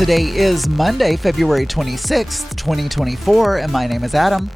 Today is Monday, February 26th, 2024, and my name is Adam.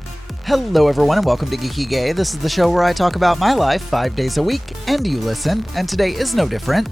Hello, everyone, and welcome to Geeky Gay. This is the show where I talk about my life five days a week, and you listen, and today is no different.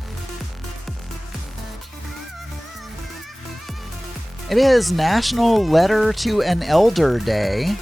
It is National Letter to an Elder Day.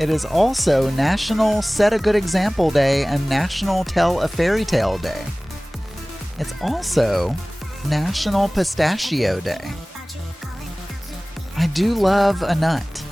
It is also National Set a Good Example Day and National Tell a Fairy Tale Day. It's also National Pistachio Day. Do love a nut.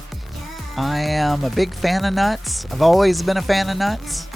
I am a big fan of nuts. I've always been a fan of nuts.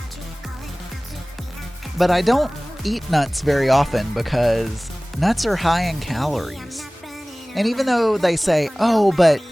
But I don't eat nuts very often because nuts are high in calories. And even though they say, oh, but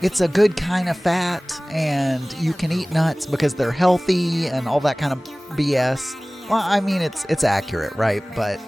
it's a good kind of fat and you can eat nuts because they're healthy and all that kind of BS. Well, I mean it's it's accurate, right? But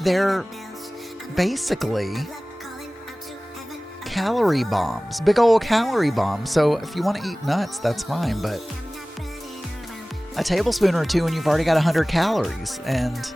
they're basically calorie bombs, big old calorie bombs. So if you want to eat nuts, that's fine, but a tablespoon or two and you've already got 100 calories. And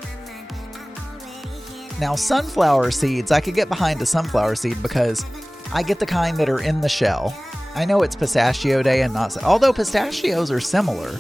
now, sunflower seeds, I could get behind a sunflower seed because I get the kind that are in the shell. I know it's pistachio day and not, although pistachios are similar,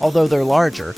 although they're larger.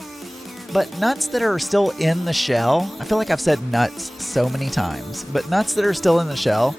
But nuts that are still in the shell, I feel like I've said nuts so many times, but nuts that are still in the shell,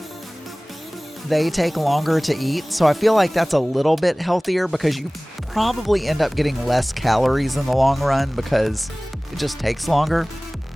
they take longer to eat. So I feel like that's a little bit healthier because you probably end up getting less calories in the long run because it just takes longer.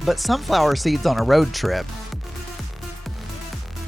But sunflower seeds on a road trip,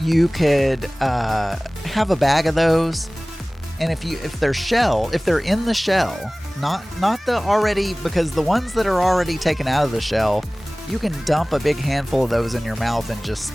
you could uh, have a bag of those, and if you if they're shell, if they're in the shell, not not the already because the ones that are already taken out of the shell, you can dump a big handful of those in your mouth and just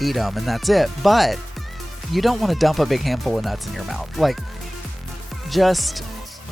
eat them, and that's it. But you don't want to dump a big handful of nuts in your mouth. Like, just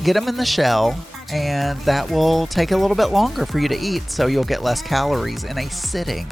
get them in the shell, and that will take a little bit longer for you to eat, so you'll get less calories in a sitting.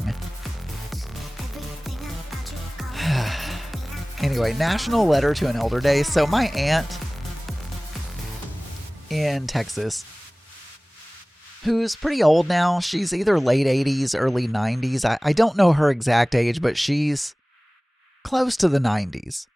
anyway, National Letter to an Elder Day. So, my aunt in Texas, who's pretty old now, she's either late 80s, early 90s. I, I don't know her exact age, but she's close to the 90s.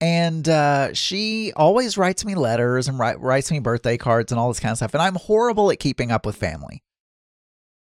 And uh, she always writes me letters and write, writes me birthday cards and all this kind of stuff. And I'm horrible at keeping up with family.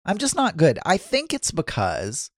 I'm just not good. I think it's because.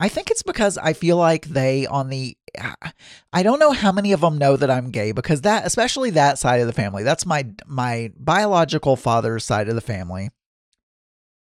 I think it's because I feel like they on the I don't know how many of them know that I'm gay because that especially that side of the family. That's my my biological father's side of the family.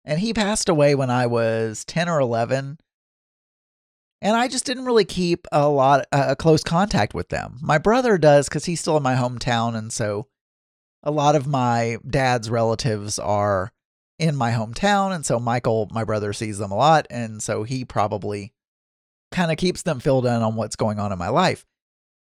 And he passed away when I was 10 or 11 and I just didn't really keep a lot a uh, close contact with them. My brother does cuz he's still in my hometown and so a lot of my dad's relatives are in my hometown and so Michael my brother sees them a lot and so he probably kind of keeps them filled in on what's going on in my life.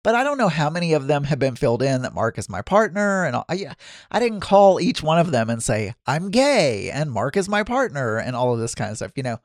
But I don't know how many of them have been filled in that Mark is my partner and I, I didn't call each one of them and say I'm gay and Mark is my partner and all of this kind of stuff, you know.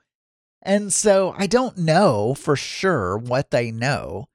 And so I don't know for sure what they know,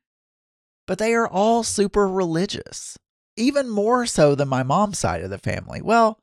but they are all super religious, even more so than my mom's side of the family. Well,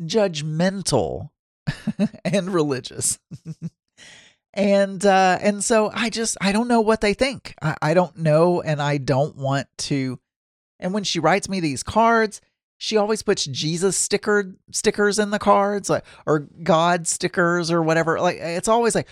judgmental and religious. and uh and so I just I don't know what they think. I, I don't know and I don't want to and when she writes me these cards, she always puts Jesus sticker stickers in the cards, like or God stickers or whatever. Like it's always like,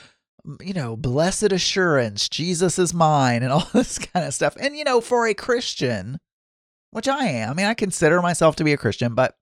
you know, blessed assurance, Jesus is mine, and all this kind of stuff. And you know, for a Christian, which I am, I mean, I consider myself to be a Christian, but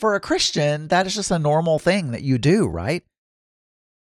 for a Christian, that is just a normal thing that you do, right?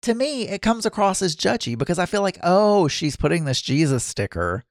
To me, it comes across as judgy because I feel like, oh, she's putting this Jesus sticker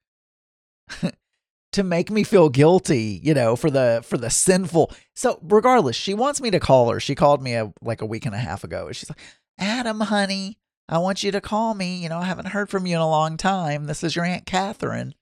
to make me feel guilty, you know, for the for the sinful. So regardless, she wants me to call her. She called me a, like a week and a half ago. She's like, Adam, honey, I want you to call me. You know, I haven't heard from you in a long time. This is your Aunt Catherine.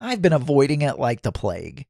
I've been avoiding it like the plague.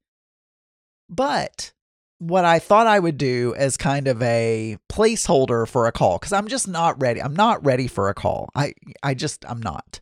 But what I thought I would do as kind of a placeholder for a call, because I'm just not ready. I'm not ready for a call. I I just I'm not.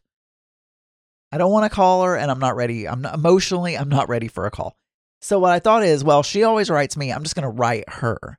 I don't want to call her and I'm not ready. I'm not emotionally, I'm not ready for a call. So what I thought is, well, she always writes me. I'm just going to write her.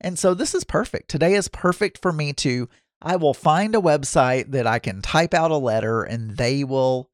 And so this is perfect. Today is perfect for me to I will find a website that I can type out a letter and they will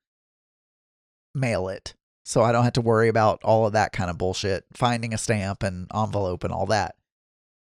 mail it. So I don't have to worry about all of that kind of bullshit, finding a stamp and envelope and all that.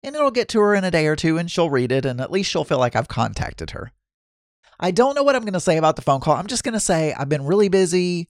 And it'll get to her in a day or two and she'll read it and at least she'll feel like I've contacted her. I don't know what I'm going to say about the phone call. I'm just going to say I've been really busy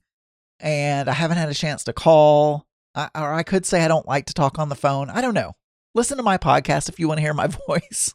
and I haven't had a chance to call. I, or I could say I don't like to talk on the phone. I don't know. Listen to my podcast if you want to hear my voice.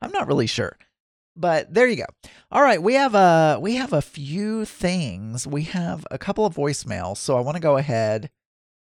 I'm not really sure. But there you go. All right, we have a we have a few things. We have a couple of voicemails, so I want to go ahead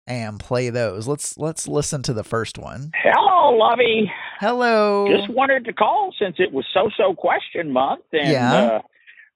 and play those. Let's let's listen to the first one. Hello, Lovey. Hello. Just wanted to call since it was so-so question month and Yeah.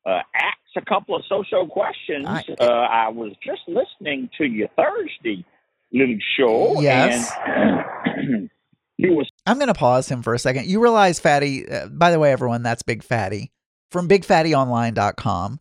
uh, uh, ask a couple of so-so questions. I- uh, I was just listening to you Thursday little show. Yes. And you was I'm going to pause him for a second. You realize Fatty, uh, by the way, everyone, that's Big Fatty from bigfattyonline.com.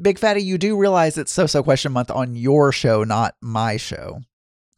Big Fatty, you do realize it's So So Question Month on your show, not my show,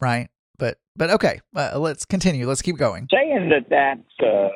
right? But but okay, uh, let's continue. Let's keep going. saying that that uh,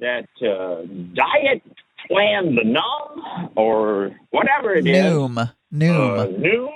that uh, diet plan, the numb or whatever it is. Noom, uh, Noom. noon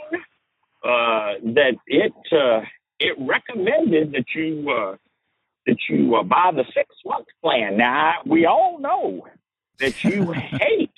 uh, that it uh, it recommended that you uh, that you uh, buy the six month plan. Now we all know that you hate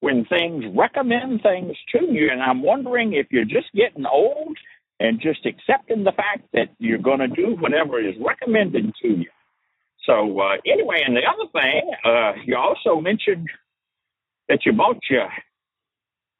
when things recommend things to you, and I'm wondering if you're just getting old and just accepting the fact that you're going to do whatever is recommended to you. So uh, anyway, and the other thing, uh, you also mentioned that you bought your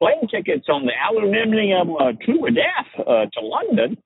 plane tickets on the aluminium uh, tour death uh, to London.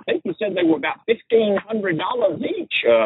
I think you said they were about fifteen hundred dollars each. Uh,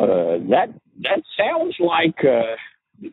uh, that that sounds like uh,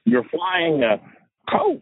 you're flying a coach.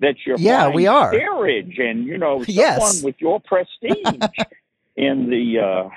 That you're Yeah, flying we are. steerage, and you know someone Yes. with your prestige in the uh,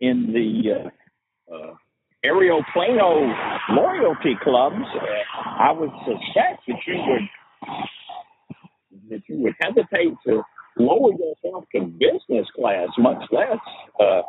in the uh, uh, Aeroplano loyalty clubs. Uh, I would suspect that you would that you would hesitate to lower yourself to business class, much less uh, uh,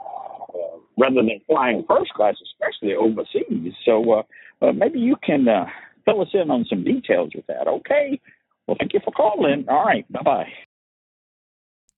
rather than flying first class, especially overseas. So uh, uh, maybe you can uh, fill us in on some details with that. Okay. Well, thank you for calling. All right. Bye bye.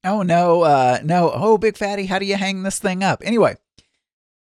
Oh no, uh no. Oh, Big Fatty, how do you hang this thing up? Anyway,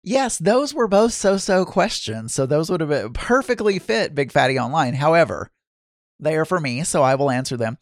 yes, those were both so-so questions, so those would have perfectly fit Big Fatty Online. However, they are for me, so I will answer them.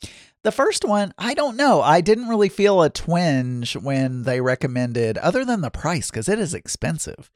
The first one, I don't know. I didn't really feel a twinge when they recommended, other than the price, because it is expensive.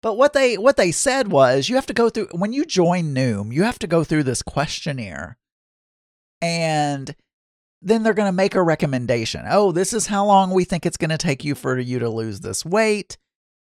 But what they what they said was you have to go through when you join Noom, you have to go through this questionnaire. And then they're going to make a recommendation. Oh, this is how long we think it's going to take you for you to lose this weight.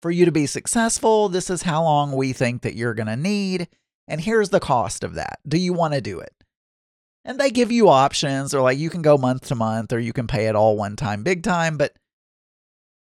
For you to be successful, this is how long we think that you're going to need. And here's the cost of that. Do you want to do it? And they give you options. They're like, you can go month to month or you can pay it all one time, big time. But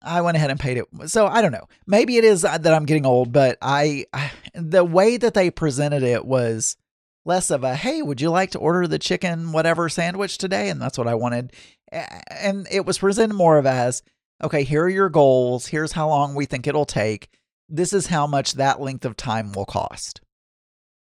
I went ahead and paid it. So I don't know. Maybe it is uh, that I'm getting old, but I, I the way that they presented it was less of a hey would you like to order the chicken whatever sandwich today and that's what i wanted and it was presented more of as okay here are your goals here's how long we think it'll take this is how much that length of time will cost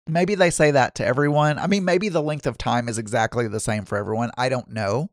maybe they say that to everyone i mean maybe the length of time is exactly the same for everyone i don't know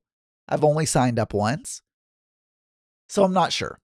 i've only signed up once so i'm not sure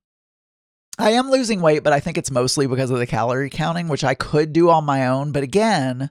i am losing weight but i think it's mostly because of the calorie counting which i could do on my own but again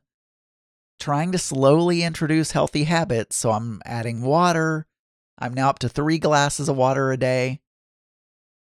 trying to slowly introduce healthy habits. So I'm adding water. I'm now up to three glasses of water a day.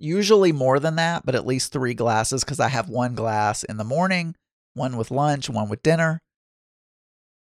Usually more than that, but at least three glasses because I have one glass in the morning, one with lunch, one with dinner.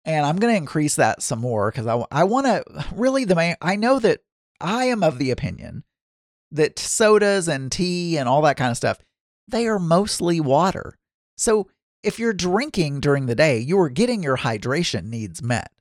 And I'm going to increase that some more because I, I want to really the main. I know that I am of the opinion that sodas and tea and all that kind of stuff, they are mostly water. So if you're drinking during the day, you are getting your hydration needs met.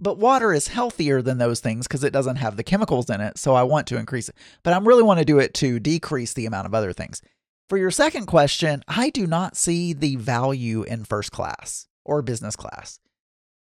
But water is healthier than those things because it doesn't have the chemicals in it. So I want to increase it. But I really want to do it to decrease the amount of other things. For your second question, I do not see the value in first class or business class.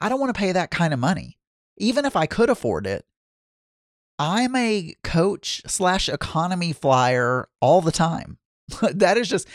I don't want to pay that kind of money. Even if I could afford it, I'm a coach slash economy flyer all the time. that is just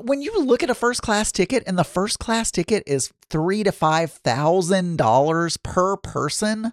when you look at a first class ticket and the first class ticket is three to five thousand dollars per person,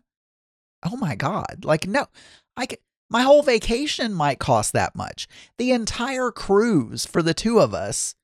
oh my god! Like no, I can, my whole vacation might cost that much. The entire cruise for the two of us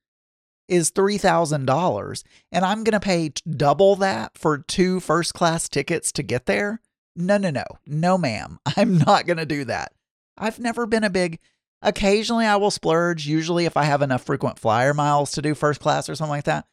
is $3,000 and I'm going to pay double that for two first class tickets to get there? No, no, no. No, ma'am. I'm not going to do that. I've never been a big occasionally I will splurge usually if I have enough frequent flyer miles to do first class or something like that.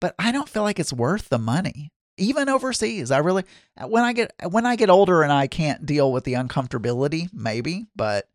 But I don't feel like it's worth the money. Even overseas, I really uh, when I get uh, when I get older and I can't deal with the uncomfortability, maybe, but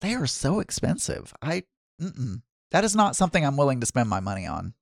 they are so expensive. I mm-mm. That is not something I'm willing to spend my money on.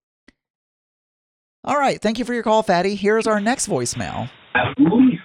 All right. Thank you for your call, Fatty. Here's our next voicemail. At least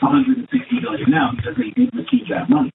160 billion now because they did receive that money.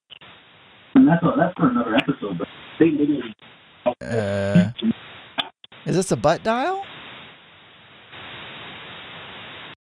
And that's, that's for another episode, but they literally. Uh, is this a butt dial?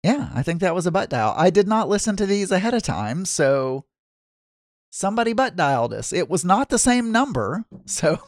Yeah, I think that was a butt dial. I did not listen to these ahead of time, so somebody butt dialed us. It was not the same number, so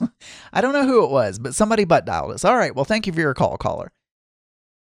I don't know who it was, but somebody butt dialed us. All right, well, thank you for your call, caller.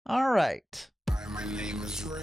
All right. Hi, my name is Ray.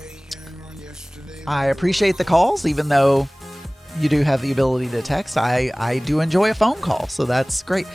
I appreciate the calls, even though you do have the ability to text. I, I do enjoy a phone call, so that's great.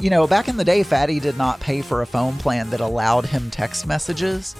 You know, back in the day, Fatty did not pay for a phone plan that allowed him text messages.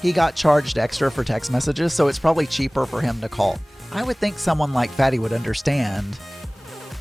He got charged extra for text messages, so it's probably cheaper for him to call. I would think someone like Fatty would understand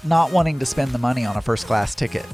not wanting to spend the money on a first class ticket.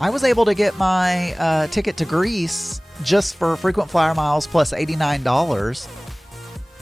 I was able to get my uh, ticket to Greece just for frequent flyer miles plus $89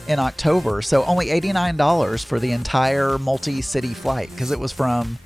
in October. So only $89 for the entire multi city flight because it was from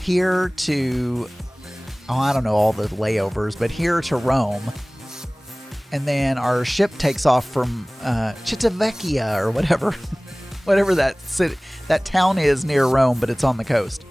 here to, oh, I don't know all the layovers, but here to Rome. And then our ship takes off from uh, or whatever, whatever that city, that town is near Rome, but it's on the coast.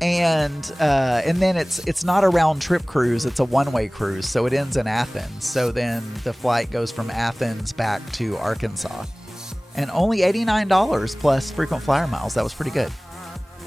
And uh, and then it's it's not a round trip cruise; it's a one way cruise. So it ends in Athens. So then the flight goes from Athens back to Arkansas, and only eighty nine dollars plus frequent flyer miles. That was pretty good.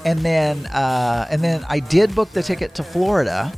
And then uh, and then I did book the ticket to Florida,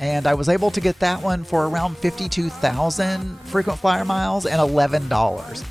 and I was able to get that one for around fifty two thousand frequent flyer miles and eleven dollars.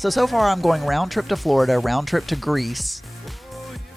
So so far I'm going round trip to Florida, round trip to Greece,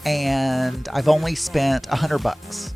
and I've only spent a hundred bucks.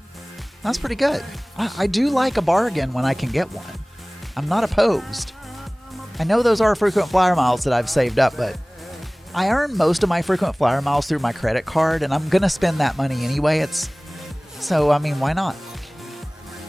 That's pretty good. I, I do like a bargain when I can get one. I'm not opposed. I know those are frequent flyer miles that I've saved up, but I earn most of my frequent flyer miles through my credit card, and I'm gonna spend that money anyway. It's so I mean, why not?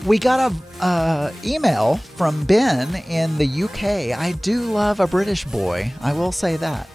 We got a uh, email from Ben in the UK. I do love a British boy. I will say that.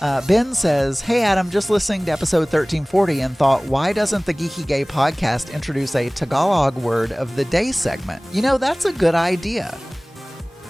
Uh, ben says, Hey Adam, just listening to episode 1340 and thought, why doesn't the Geeky Gay podcast introduce a Tagalog word of the day segment? You know, that's a good idea.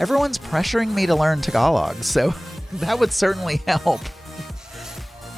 Everyone's pressuring me to learn Tagalog, so that would certainly help.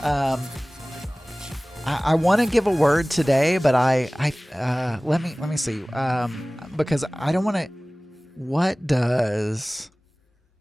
Um, I, I want to give a word today, but I, I uh, let me let me see, um, because I don't want to. What does,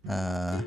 uh,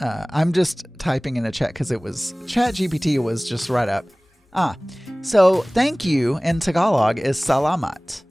Uh, I'm just typing in a chat because it was Chat GPT was just right up. Ah, so thank you in Tagalog is salamat.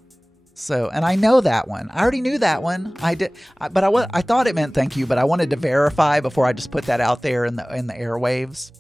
So, and I know that one. I already knew that one. I did, but I, I thought it meant thank you, but I wanted to verify before I just put that out there in the in the airwaves.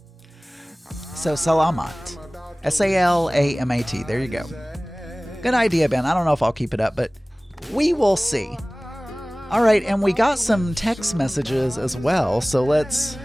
So salamat, S A L A M A T. There you go. Good idea, Ben. I don't know if I'll keep it up, but we will see. All right, and we got some text messages as well. So let's.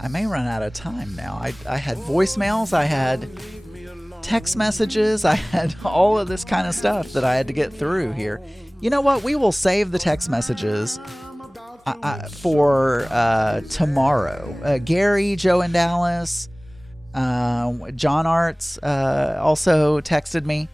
I may run out of time now. I, I had voicemails, I had text messages, I had all of this kind of stuff that I had to get through here. You know what? We will save the text messages uh, uh, for uh, tomorrow. Uh, Gary, Joe, and Dallas, uh, John Arts uh, also texted me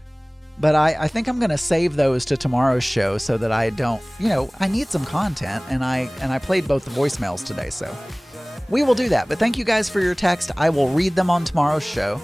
but I, I think I'm gonna save those to tomorrow's show so that I don't you know I need some content and I and I played both the voicemails today so we will do that but thank you guys for your text I will read them on tomorrow's show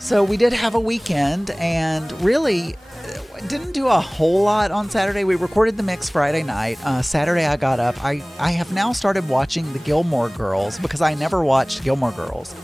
so we did have a weekend and really uh, didn't do a whole lot on Saturday we recorded the mix Friday night uh, Saturday I got up I I have now started watching the Gilmore Girls because I never watched Gilmore Girls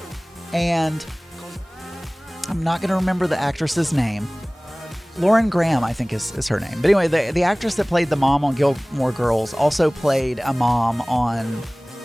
and I'm not going to remember the actress's name. Lauren Graham, I think is, is her name. But anyway, the, the actress that played the mom on Gilmore Girls also played a mom on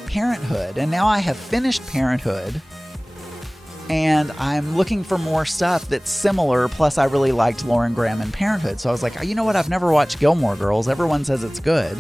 Parenthood. And now I have finished Parenthood and I'm looking for more stuff that's similar. Plus, I really liked Lauren Graham in Parenthood. So I was like, you know what? I've never watched Gilmore Girls. Everyone says it's good.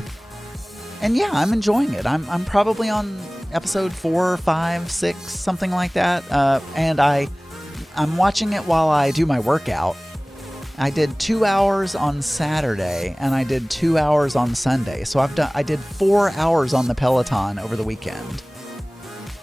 And yeah, I'm enjoying it. I'm, I'm probably on episode four, five, six, something like that. Uh, and I, I'm watching it while I do my workout. I did two hours on Saturday and I did two hours on Sunday. So I've done I did four hours on the Peloton over the weekend.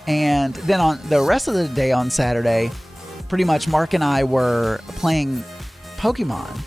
And then on the rest of the day on Saturday, pretty much Mark and I were playing Pokemon.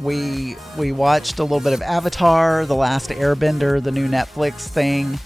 We we watched a little bit of Avatar, The Last Airbender, the new Netflix thing.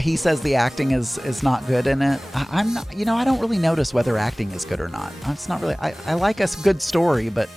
He says the acting is is not good in it. I, am not, you know, I don't really notice whether acting is good or not. It's not really. I, I like a good story, but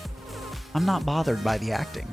I'm not bothered by the acting.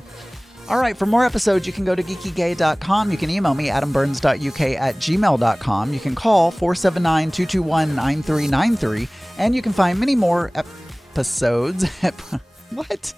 All right, for more episodes, you can go to geekygay.com. You can email me, adamburns.uk at gmail.com. You can call 479 221 9393. And you can find many more episodes at. what?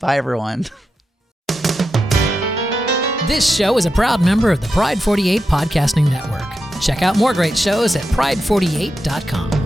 Bye, everyone. This show is a proud member of the Pride 48 Podcasting Network. Check out more great shows at pride48.com.